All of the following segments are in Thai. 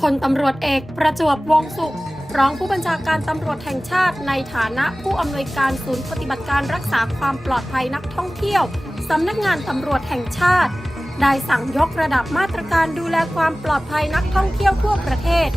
พลตำรวจเอกประจวบวงศุข รองผู้บัญชาการตำรวจแห่งชาติในฐานะผู้อำนวยการศูนย์ปฏิบัติการรักษาความปลอดภัยนักท่องเที่ยวสำนักงานตำรวจแห่งชาติ ได้สั่งยกระดับมาตรการดูแลความปลอดภัยนักท่องเที่ยวทั่วประเทศ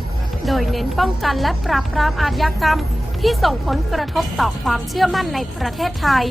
โดยเน้นป้องกันและปราบปรามอาชญากรรม ที่ส่งผลกระทบต่อความเชื่อมั่นในประเทศไทย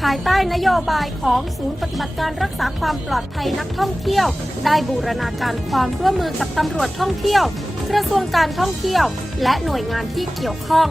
ภายใต้นโยบายของศูนย์ปฏิบัติการรักษาความปลอดภัยนักท่องเที่ยว ได้บูรณาการความร่วมมือกับตำรวจท่องเที่ยว กระทรวงการท่องเที่ยว และหน่วยงานที่เกี่ยวข้อง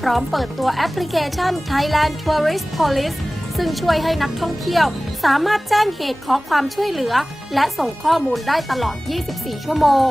พร้อมเปิดตัวแอปพลิเคชัน Thailand Tourist Police ซึ่งช่วยให้นักท่องเที่ยว สามารถแจ้งเหตุขอความช่วยเหลือ และส่งข้อมูลได้ตลอด 24 ชั่วโมง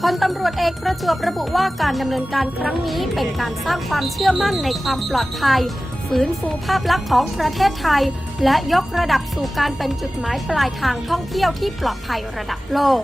พลตำรวจเอกประจวบระบุว่าการดำเนินการครั้งนี้เป็นการสร้างความเชื่อมั่นในความปลอดภัย ฟื้นฟูภาพลักษณ์ของประเทศไทย และยกระดับสู่การเป็นจุดหมายปลายทางท่องเที่ยวที่ปลอดภัยระดับโลก